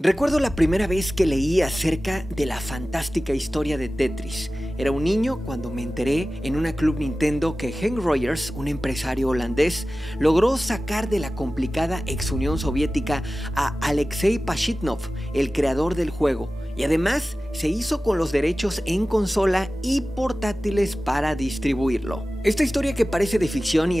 Recuerdo la primera vez que leí acerca de la fantástica historia de Tetris. Era un niño cuando me enteré en una club Nintendo que Henk Rogers, un empresario holandés, logró sacar de la complicada ex Unión Soviética a Alexei Pashitnov, el creador del juego, y además se hizo con los derechos en consola y portátiles para distribuirlo. Esta historia que parece de ficción y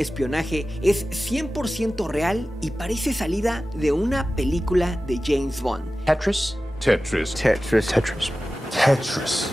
espionaje es 100% real y parece salida de una película de James Bond. Tetris. Tetris. Tetris. Tetris. Tetris.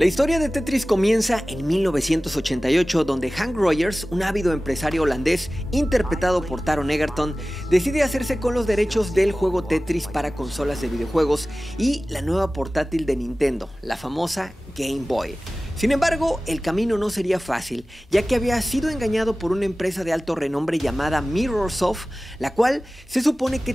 La historia de Tetris comienza en 1988, donde Hank Rogers, un ávido empresario holandés interpretado por Taron Egerton, decide hacerse con los derechos del juego Tetris para consolas de videojuegos y la nueva portátil de Nintendo, la famosa Game Boy. Sin embargo, el camino no sería fácil, ya que había sido engañado por una empresa de alto renombre llamada Mirrorsoft, la cual se supone que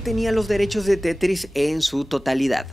tenía los derechos de Tetris en su totalidad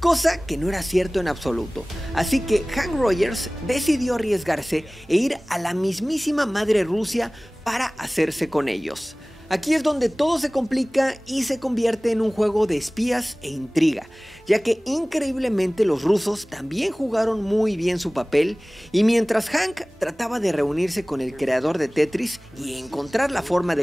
cosa que no era cierto en absoluto. Así que Hank Rogers decidió arriesgarse e ir a la mismísima madre Rusia para hacerse con ellos. Aquí es donde todo se complica y se convierte en un juego de espías e intriga, ya que increíblemente los rusos también jugaron muy bien su papel y mientras Hank trataba de reunirse con el creador de Tetris y encontrar la forma de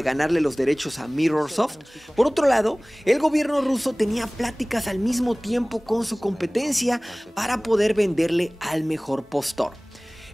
ganarle los derechos a Mirrorsoft, por otro lado, el gobierno ruso tenía pláticas al mismo tiempo con su competencia para poder venderle al mejor postor.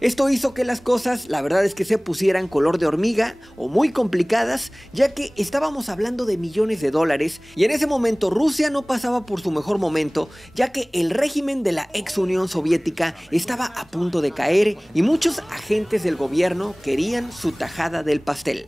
Esto hizo que las cosas, la verdad es que se pusieran color de hormiga o muy complicadas, ya que estábamos hablando de millones de dólares y en ese momento Rusia no pasaba por su mejor momento, ya que el régimen de la ex Unión Soviética estaba a punto de caer y muchos agentes del gobierno querían su tajada del pastel.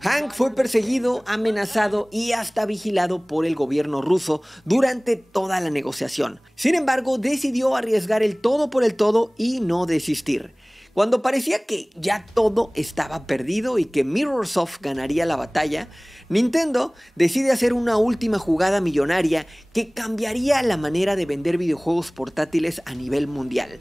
Hank fue perseguido, amenazado y hasta vigilado por el gobierno ruso durante toda la negociación. Sin embargo, decidió arriesgar el todo por el todo y no desistir. Cuando parecía que ya todo estaba perdido y que Mirrorsoft ganaría la batalla, Nintendo decide hacer una última jugada millonaria que cambiaría la manera de vender videojuegos portátiles a nivel mundial.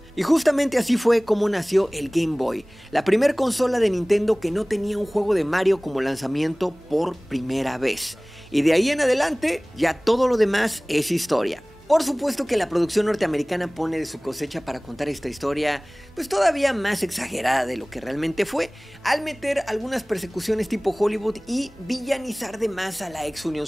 Y justamente así fue como nació el Game Boy, la primera consola de Nintendo que no tenía un juego de Mario como lanzamiento por primera vez. Y de ahí en adelante ya todo lo demás es historia. Por supuesto que la producción norteamericana pone de su cosecha para contar esta historia, pues todavía más exagerada de lo que realmente fue, al meter algunas persecuciones tipo Hollywood y villanizar de más a la ex Unión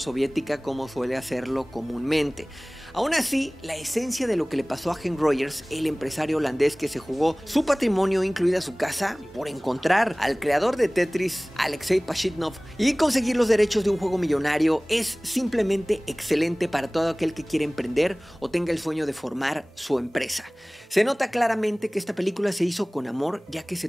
Soviética como suele hacerlo comúnmente. Aún así, la esencia de lo que le pasó a Henry Rogers, el empresario holandés que se jugó su patrimonio, incluida su casa, por encontrar al creador de Tetris, Alexei Pashitnov, y conseguir los derechos de un juego millonario, es simplemente excelente para todo aquel que quiere emprender o tenga el sueño de formar su empresa. Se nota claramente que esta película se hizo con amor, ya que se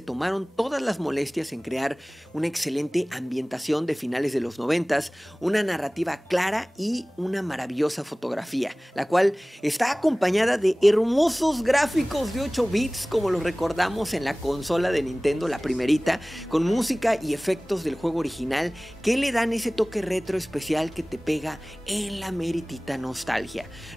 tomaron todas las molestias en crear una excelente ambientación de finales de los noventas, una narrativa clara y una maravillosa fotografía la cual está acompañada de hermosos gráficos de 8 bits como los recordamos en la consola de Nintendo, la primerita, con música y efectos del juego original que le dan ese toque retro especial que te pega en la meritita nostalgia.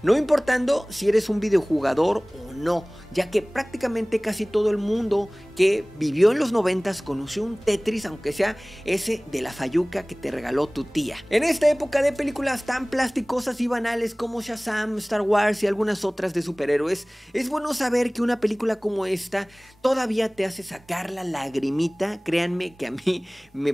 No importando si eres un videojugador no, ya que prácticamente casi todo el mundo que vivió en los 90 conoció un Tetris, aunque sea ese de la Fayuca que te regaló tu tía. En esta época de películas tan plásticosas y banales como Shazam, Star Wars y algunas otras de superhéroes, es bueno saber que una película como esta todavía te hace sacar la lagrimita. Créanme que a mí me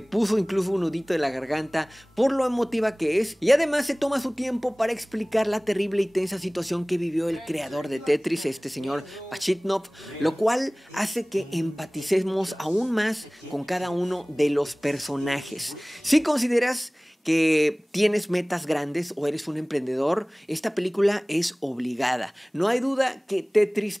puso incluso un nudito de la garganta por lo emotiva que es. Y además se toma su tiempo para explicar la terrible y tensa situación que vivió el creador de Tetris, este señor Pachitnov, lo cual hace que empaticemos aún más con cada uno de los personajes. Si consideras que tienes metas grandes o eres un emprendedor, esta película es obligada. No hay duda que Tetris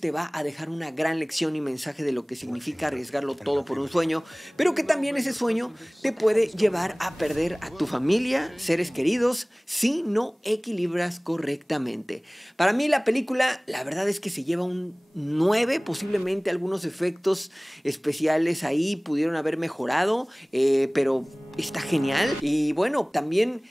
te va a dejar una gran lección y mensaje de lo que significa arriesgarlo todo por un sueño, pero que también ese sueño te puede llevar a perder a tu familia, seres queridos, si no equilibras correctamente. Para mí la película, la verdad es que se lleva un 9, posiblemente algunos efectos especiales ahí pudieron haber mejorado, eh, pero está genial. Y bueno, también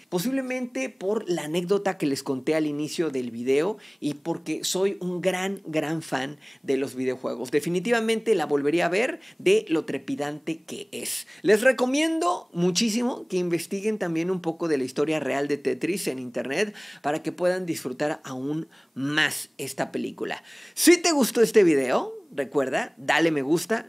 posiblemente por la anécdota que les conté al inicio del video y porque soy un gran, gran fan de los videojuegos. Definitivamente la volvería a ver de lo trepidante que es. Les recomiendo muchísimo que investiguen también un poco de la historia real de Tetris en internet para que puedan disfrutar aún más esta película. Si te gustó este video, recuerda, dale me gusta,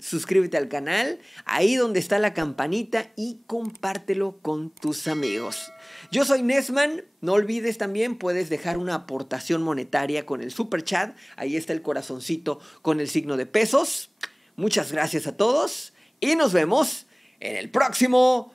suscríbete al canal, ahí donde está la campanita y compártelo con tus amigos. Yo soy Nesman, no olvides también, puedes dejar una aportación monetaria con el super chat, ahí está el corazoncito con el signo de pesos. Muchas gracias a todos y nos vemos en el próximo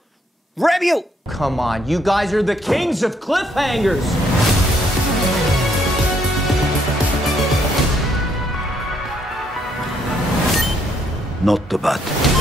review. Come on, you guys are the kings of cliffhangers! not the bad.